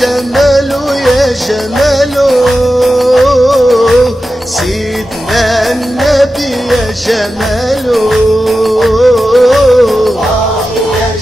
جماله يا جماله سيدنا النبي يا جماله يا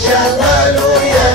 يا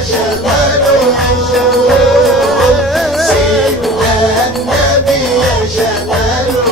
سيدنا النبي يا جماله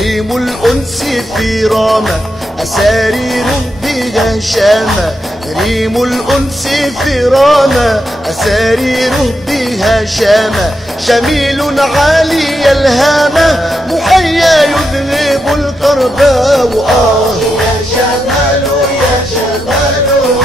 ريم الأنس في رامة أسارير بها شامة ريم الأنس في رامة أسارير بها شامة شميل عالي الهامة محيا يذهب الكرباء آه يا جماله يا جماله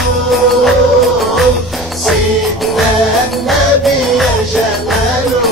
سيدنا النبي يا جماله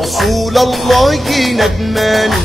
رسول الله ندماني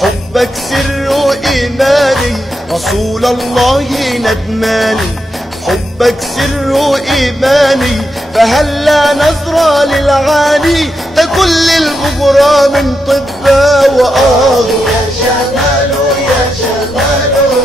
حبك سر إيماني. رسول الله ندماني حبك سر إيماني فهلا نظرة للعاني تكل البقرة من طبا وآه يا جماله يا جماله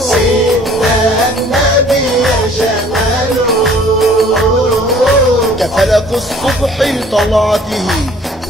سيدنا النبي يا كفلق الصبح طلعته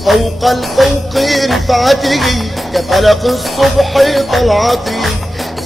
فوق الفوق رفعته كفلق الصبح طلعته.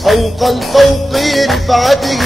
فوق الفوق رفعته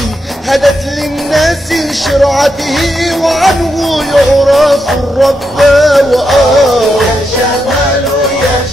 هدت للناس شرعته وعنه يعرف الرب وآه. يا يا يا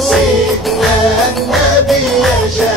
سيدنا النبي يا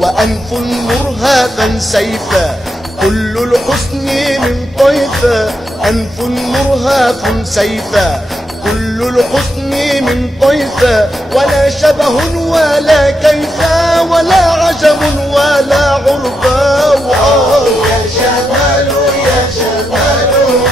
وأنف مرهفا سيفا. كل الحسن من طيفا أنف مرهف سيفا كل الحسن من طيفا ولا شبه ولا كيفا ولا عجب ولا وآه يا جماله يا جماله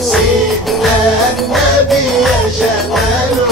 سيدنا النبي يا جماله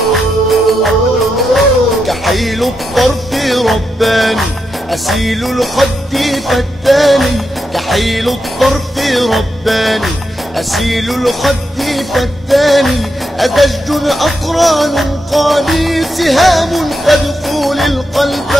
كحيل الطرف رباني أسيل الخد فتاني كحيل الطرف رباني. أسيل الخد فتاني أدج أقران قالي سهام تدخل القلب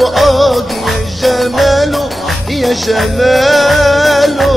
وآه يا جماله يا جماله.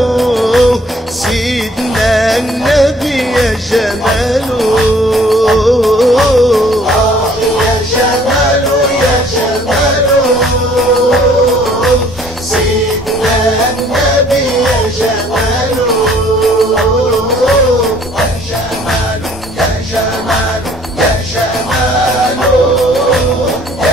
سيدنا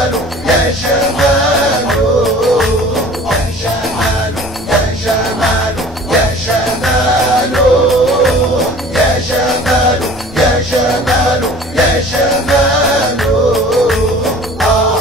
يا جماله يا جماله يا جماله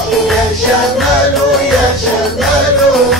يا جماله يا جماله